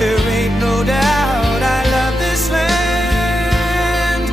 there ain't no doubt I love this land.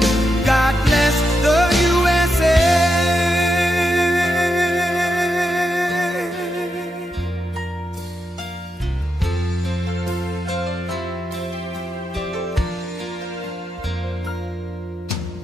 God bless the USA.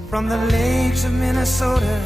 From the lakes of Minnesota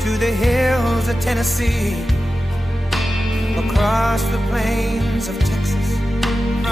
to the hills of Tennessee, across the plains of Texas,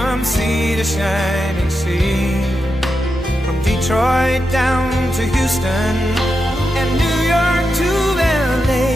from sea to shining sea, from Detroit down to Houston and New York to LA,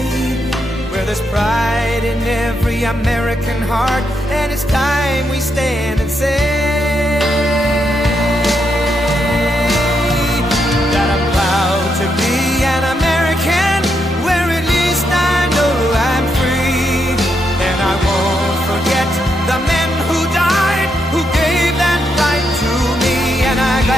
where there's pride in every American heart, and it's time we stand and say.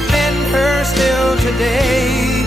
Defend her still today.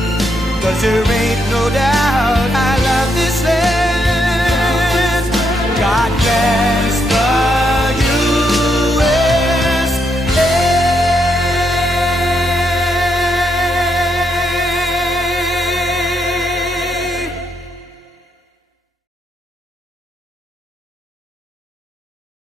Cause there ain't no doubt I love this land.